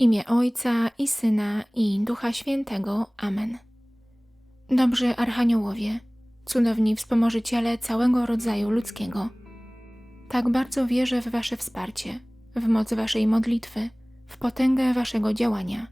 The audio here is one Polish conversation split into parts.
imię Ojca i Syna i Ducha Świętego. Amen. Dobrzy Archaniołowie, cudowni wspomożyciele całego rodzaju ludzkiego, tak bardzo wierzę w Wasze wsparcie, w moc Waszej modlitwy, w potęgę Waszego działania.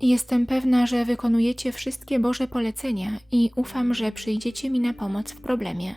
Jestem pewna, że wykonujecie wszystkie Boże polecenia i ufam, że przyjdziecie mi na pomoc w problemie.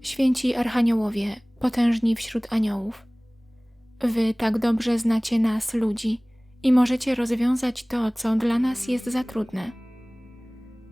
Święci Archaniołowie, potężni wśród aniołów, Wy tak dobrze znacie nas, ludzi, i możecie rozwiązać to, co dla nas jest za trudne.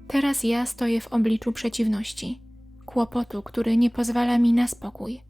Teraz ja stoję w obliczu przeciwności, kłopotu, który nie pozwala mi na spokój.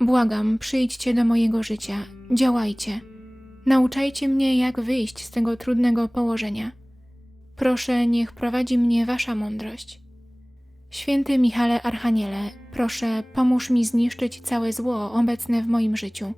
Błagam, przyjdźcie do mojego życia, działajcie, nauczajcie mnie, jak wyjść z tego trudnego położenia. Proszę, niech prowadzi mnie Wasza mądrość. Święty Michale Archaniele, proszę, pomóż mi zniszczyć całe zło obecne w moim życiu.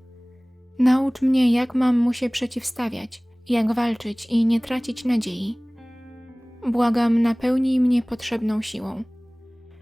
Naucz mnie, jak mam mu się przeciwstawiać, jak walczyć i nie tracić nadziei. Błagam, napełnij mnie potrzebną siłą.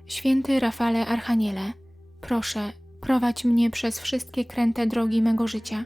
Święty Rafale Archaniele, proszę, prowadź mnie przez wszystkie kręte drogi mego życia.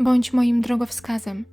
Bądź moim drogowskazem.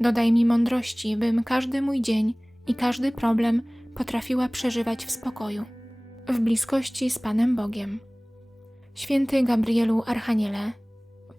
Dodaj mi mądrości, bym każdy mój dzień i każdy problem potrafiła przeżywać w spokoju, w bliskości z Panem Bogiem. Święty Gabrielu Archaniele,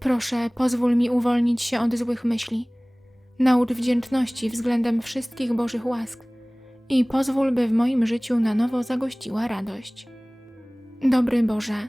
Proszę, pozwól mi uwolnić się od złych myśli. Naucz wdzięczności względem wszystkich Bożych łask i pozwól, by w moim życiu na nowo zagościła radość. Dobry Boże,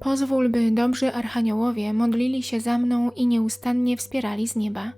pozwól, by dobrzy archaniołowie modlili się za mną i nieustannie wspierali z nieba.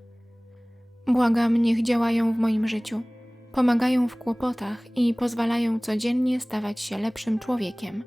Błagam, niech działają w moim życiu, pomagają w kłopotach i pozwalają codziennie stawać się lepszym człowiekiem.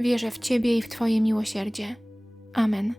Wierzę w Ciebie i w Twoje miłosierdzie. Amen.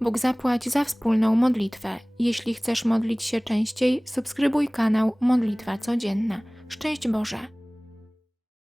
Bóg zapłać za wspólną modlitwę. Jeśli chcesz modlić się częściej, subskrybuj kanał Modlitwa Codzienna. Szczęść Boże!